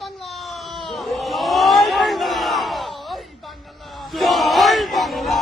বাংলা জয় বাংলা জয় বাংলা জয় বাংলা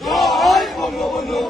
জয় বঙ্গবন্ধু।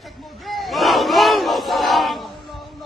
শেখ মুজিব লাউ সালাম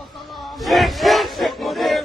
সালাম শেখ শেখ শেখ মুজিব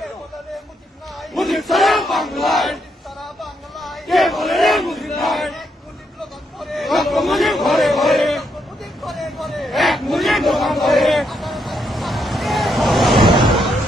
মুজিব সারা বাংলায় কে বলে রে মুজিব নাই ঘরে ঘরে এক মুজিব দোকান করে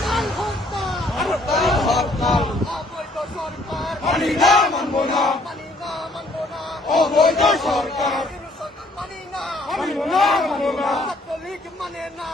লাল হত্যা হরতাল হরতাল অবৈধ সরকার মানি না মানবো না মানি না মানবো না অবৈধ সরকার। সরকার মানি না। মানবো না মানবো না। ছাত্রলীগ মানে না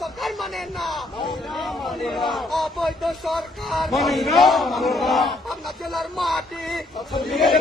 সরকার মানে না। অবৈধ সরকার। মানি পাবনা জেলার মাটি। ছাত্রলীগের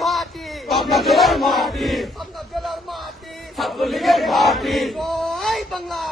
ঘাঁটি। পাবনা জেলার মাটি। পাবনা জেলার মাটি। ছাত্রলীগের ঘাঁটি। বাংলা।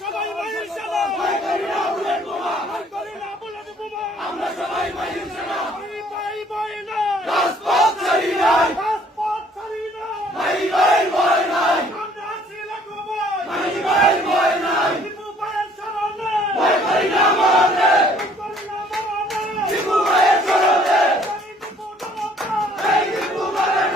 সবাই